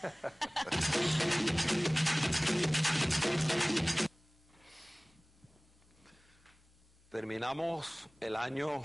Terminamos el año,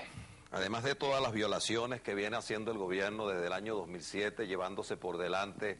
además de todas las violaciones que viene haciendo el gobierno desde el año 2007, llevándose por delante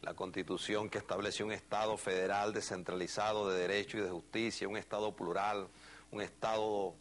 la constitución que estableció un Estado federal descentralizado de derecho y de justicia, un Estado plural, un Estado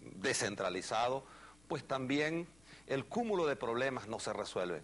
descentralizado, pues también el cúmulo de problemas no se resuelve.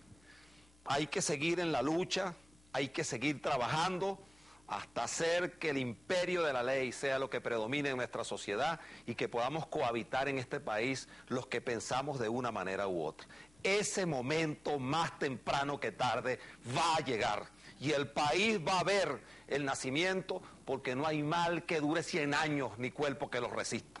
Hay que seguir en la lucha, hay que seguir trabajando hasta hacer que el imperio de la ley sea lo que predomine en nuestra sociedad y que podamos cohabitar en este país los que pensamos de una manera u otra. Ese momento más temprano que tarde va a llegar y el país va a ver el nacimiento porque no hay mal que dure 100 años ni cuerpo que lo resista.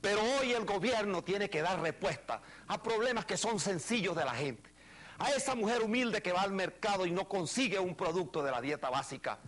Pero hoy el gobierno tiene que dar respuesta a problemas que son sencillos de la gente. A esa mujer humilde que va al mercado y no consigue un producto de la dieta básica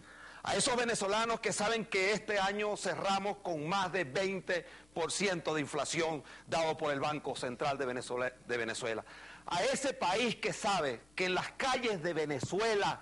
a esos venezolanos que saben que este año cerramos con más de 20% de inflación dado por el Banco Central de Venezuela, de Venezuela. A ese país que sabe que en las calles de Venezuela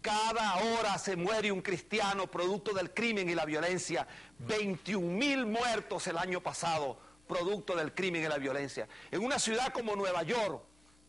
cada hora se muere un cristiano producto del crimen y la violencia. 21 mil muertos el año pasado producto del crimen y la violencia. En una ciudad como Nueva York,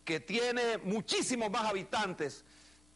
que tiene muchísimos más habitantes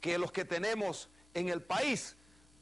que los que tenemos en el país,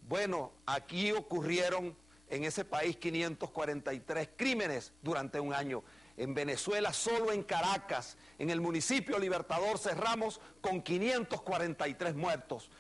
bueno, aquí ocurrieron en ese país 543 crímenes durante un año. En Venezuela, solo en Caracas, en el municipio Libertador, cerramos con 543 muertos.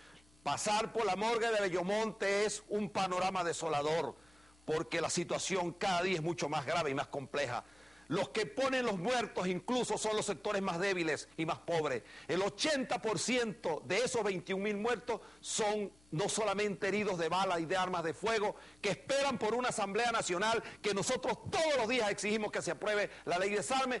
Pasar por la morgue de Bellomonte es un panorama desolador, porque la situación cada día es mucho más grave y más compleja. Los que ponen los muertos incluso son los sectores más débiles y más pobres. El 80% de esos 21 mil muertos son no solamente heridos de bala y de armas de fuego, que esperan por una Asamblea Nacional que nosotros todos los días exigimos que se apruebe la ley de desarme,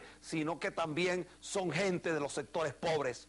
sino que también son gente de los sectores pobres.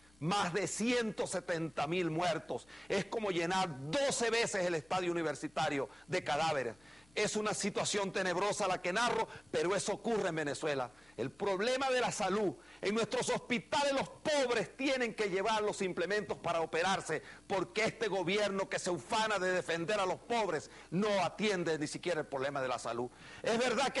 Más de 170 mil muertos. Es como llenar 12 veces el estadio universitario de cadáveres. Es una situación tenebrosa la que narro, pero eso ocurre en Venezuela. El problema de la salud. En nuestros hospitales los pobres tienen que llevar los implementos para operarse, porque este gobierno que se ufana de defender a los pobres no atiende ni siquiera el problema de la salud. Es verdad que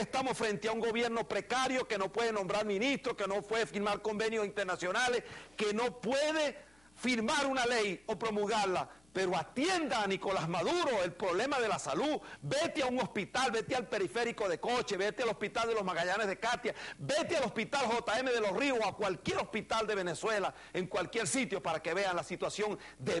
estamos frente a un gobierno precario que no puede nombrar ministros, que no puede firmar convenios internacionales, que no puede firmar una ley o promulgarla, pero atienda a Nicolás Maduro el problema de la salud. Vete a un hospital, vete al periférico de Coche, vete al hospital de los Magallanes de Katia, vete al hospital JM de los Ríos a cualquier hospital de Venezuela, en cualquier sitio, para que vean la situación de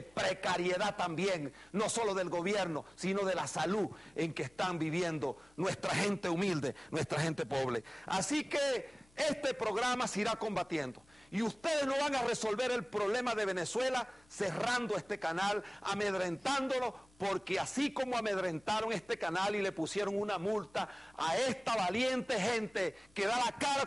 precariedad también, no solo del gobierno, sino de la salud en que están viviendo nuestra gente humilde, nuestra gente pobre. Así que este programa se irá combatiendo. Y ustedes no van a resolver el problema de Venezuela cerrando este canal, amedrentándolo, porque así como amedrentaron este canal y le pusieron una multa a esta valiente gente que da la cara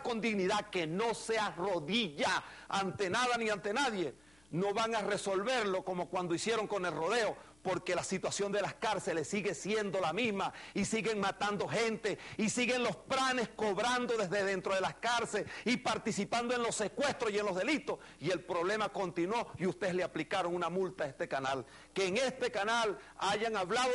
con dignidad, que no se arrodilla ante nada ni ante nadie, no van a resolverlo como cuando hicieron con el rodeo, porque la situación de las cárceles sigue siendo la misma y siguen matando gente y siguen los planes cobrando desde dentro de las cárceles y participando en los secuestros y en los delitos. Y el problema continuó y ustedes le aplicaron una multa a este canal. Que en este canal hayan hablado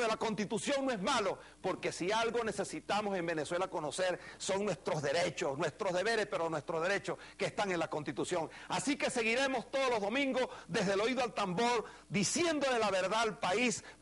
de la constitución no es malo, porque si algo necesitamos en Venezuela conocer son nuestros derechos, nuestros deberes, pero nuestros derechos que están en la constitución. Así que seguiremos todos los domingos desde el oído al tambor diciéndole la verdad al país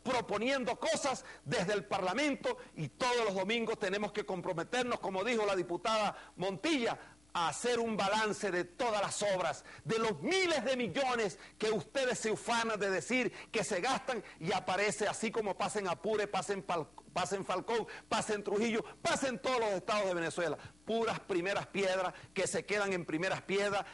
proponiendo cosas desde el Parlamento y todos los domingos tenemos que comprometernos, como dijo la diputada Montilla, a hacer un balance de todas las obras, de los miles de millones que ustedes se ufanan de decir que se gastan y aparece así como pasen Apure, pasen Falcón, pasen Trujillo, pasen todos los estados de Venezuela. Puras primeras piedras que se quedan en primeras piedras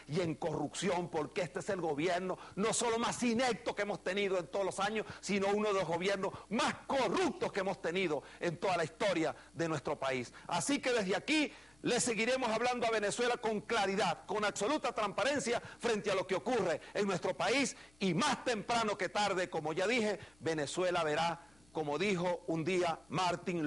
y en corrupción, porque este es el gobierno no solo más inecto que hemos tenido en todos los años, sino uno de los gobiernos más corruptos que hemos tenido en toda la historia de nuestro país. Así que desde aquí le seguiremos hablando a Venezuela con claridad, con absoluta transparencia frente a lo que ocurre en nuestro país y más temprano que tarde, como ya dije, Venezuela verá, como dijo un día Martin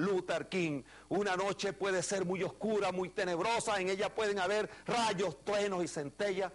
Luther King, una noche puede ser muy oscura, muy tenebrosa, en ella pueden haber rayos, truenos y centellas,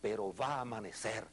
pero va a amanecer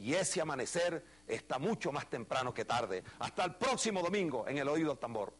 y ese amanecer está mucho más temprano que tarde. Hasta el próximo domingo en el oído del tambor.